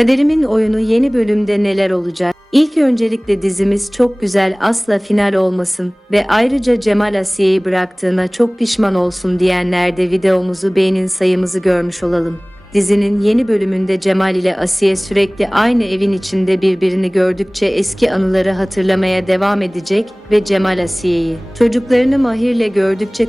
Kaderimin oyunu yeni bölümde neler olacak? İlk öncelikle dizimiz çok güzel asla final olmasın ve ayrıca Cemal Asiye'yi bıraktığına çok pişman olsun diyenler de videomuzu beğenin sayımızı görmüş olalım. Dizinin yeni bölümünde Cemal ile Asiye sürekli aynı evin içinde birbirini gördükçe eski anıları hatırlamaya devam edecek ve Cemal Asiye'yi, çocuklarını Mahir'le gördükçe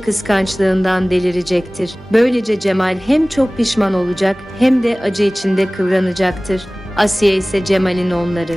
kıskançlığından delirecektir. Böylece Cemal hem çok pişman olacak hem de acı içinde kıvranacaktır. Asiye ise Cemal'in onları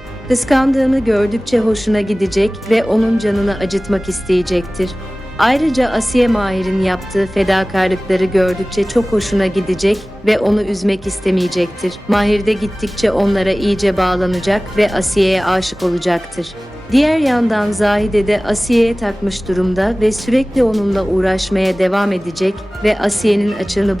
Kıskandığını gördükçe hoşuna gidecek ve onun canını acıtmak isteyecektir. Ayrıca Asiye Mahir'in yaptığı fedakarlıkları gördükçe çok hoşuna gidecek ve onu üzmek istemeyecektir. Mahir de gittikçe onlara iyice bağlanacak ve Asiye'ye aşık olacaktır. Diğer yandan Zahide de Asiye'ye takmış durumda ve sürekli onunla uğraşmaya devam edecek ve Asiye'nin açığını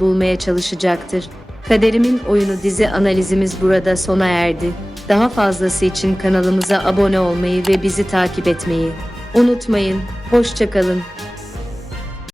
bulmaya çalışacaktır. Kaderimin oyunu dizi analizimiz burada sona erdi. Daha fazlası için kanalımıza abone olmayı ve bizi takip etmeyi unutmayın. Hoşçakalın.